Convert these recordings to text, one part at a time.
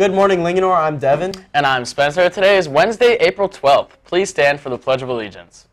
Good morning, Linganore. I'm Devin. And I'm Spencer. Today is Wednesday, April 12th. Please stand for the Pledge of Allegiance.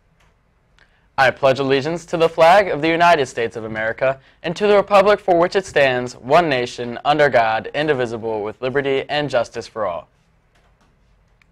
I pledge allegiance to the flag of the United States of America and to the republic for which it stands, one nation, under God, indivisible, with liberty and justice for all.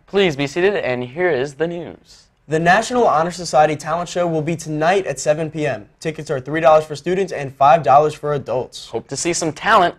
Please be seated, and here is the news. The National Honor Society Talent Show will be tonight at 7 p.m. Tickets are $3 for students and $5 for adults. Hope to see some talent.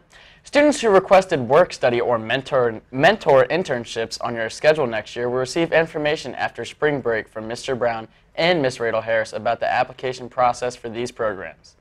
Students who requested work study or mentor, mentor internships on your schedule next year will receive information after spring break from Mr. Brown and Ms. Radel Harris about the application process for these programs.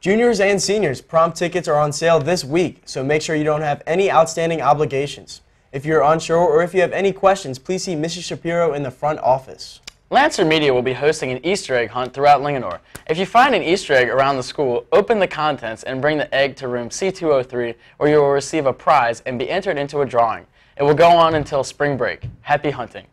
Juniors and seniors, prom tickets are on sale this week, so make sure you don't have any outstanding obligations. If you're unsure or if you have any questions, please see Mrs. Shapiro in the front office. Lancer Media will be hosting an Easter egg hunt throughout Linganore. If you find an Easter egg around the school, open the contents and bring the egg to room C203 where you will receive a prize and be entered into a drawing. It will go on until spring break. Happy hunting.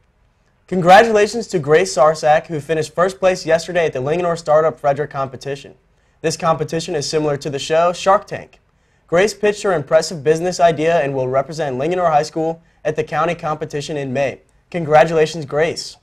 Congratulations to Grace Sarsak, who finished first place yesterday at the Linganore Startup Frederick competition. This competition is similar to the show Shark Tank. Grace pitched her impressive business idea and will represent Linganore High School at the county competition in May. Congratulations, Grace.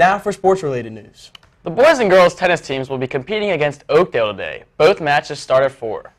Now for sports-related news. The boys and girls tennis teams will be competing against Oakdale today. Both matches start at 4.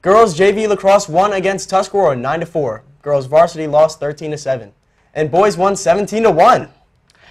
Girls JV lacrosse won against Tuscarora 9-4. Girls varsity lost 13-7. And boys won 17-1.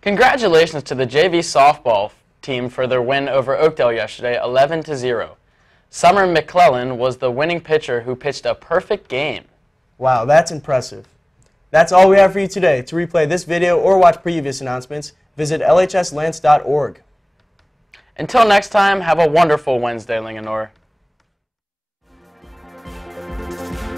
Congratulations to the JV softball team for their win over Oakdale yesterday 11-0. Summer McClellan was the winning pitcher who pitched a perfect game. Wow, that's impressive. That's all we have for you today. To replay this video or watch previous announcements, visit lhslance.org. Until next time, have a wonderful Wednesday, Linganore.